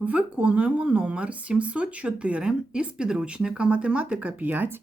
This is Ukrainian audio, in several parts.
Виконуємо номер 704 із підручника Математика 5,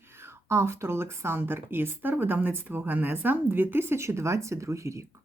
автор Олександр Істер, видавництво Генеза, 2022 рік.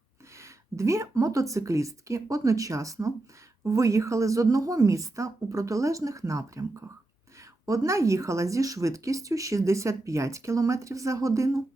Дві мотоциклістки одночасно виїхали з одного міста у протилежних напрямках. Одна їхала зі швидкістю 65 км за годину,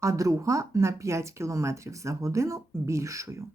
а друга на 5 км за годину більшою.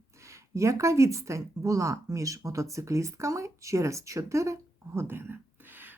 Яка відстань була між мотоциклістками через 4 години?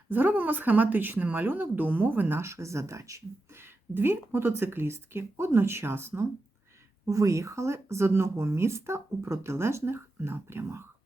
Зробимо схематичний малюнок до умови нашої задачі. Дві мотоциклістки одночасно виїхали з одного міста у протилежних напрямах.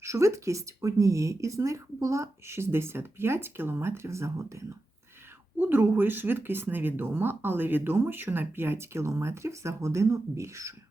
Швидкість однієї із них була 65 км за годину. У другої швидкість невідома, але відомо, що на 5 км за годину більшою.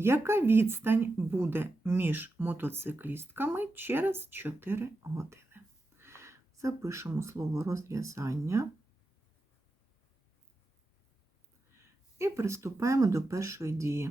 Яка відстань буде між мотоциклістками через 4 години? Запишемо слово розв'язання і приступаємо до першої дії.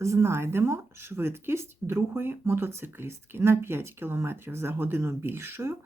Знайдемо швидкість другої мотоциклістки на 5 км за годину більшою.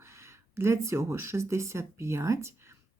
Для цього 65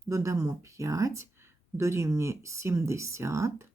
додамо 5 дорівнює 70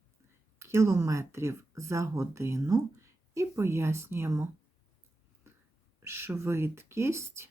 кілометрів за годину і пояснюємо швидкість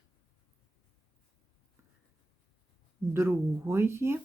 другої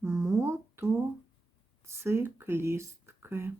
мотоциклістки.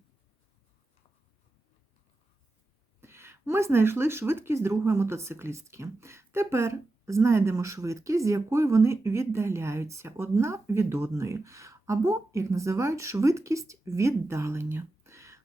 Ми знайшли швидкість другої мотоциклістки. Тепер знайдемо швидкість, з якою вони віддаляються одна від одної або, як називають, швидкість віддалення.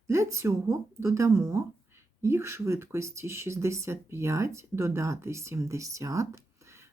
Для цього додамо їх швидкості 65 додати 70,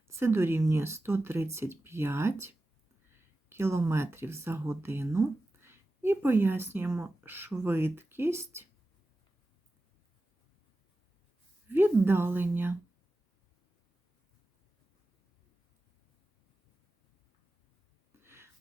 це дорівнює 135 км за годину. І пояснюємо швидкість віддалення.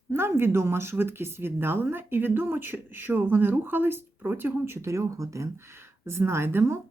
Нам відома швидкість віддалена і відомо, що вони рухались протягом 4 годин. Знайдемо,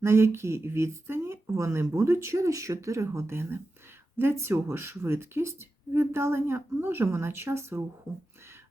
на якій відстані вони будуть через 4 години. Для цього швидкість віддалення множимо на час руху.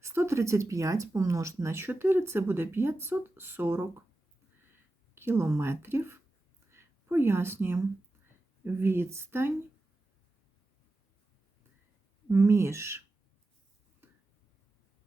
135 помножити на 4 це буде 540 кілометрів. Пояснюємо відстань між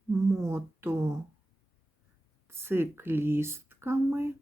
мотоциклістками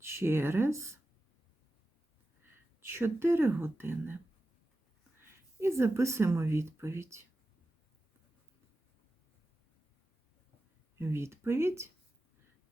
через 4 години. І записуємо відповідь. Відповідь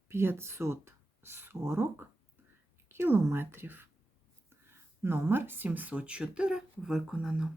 540 кілометрів. Номер 704 виконано.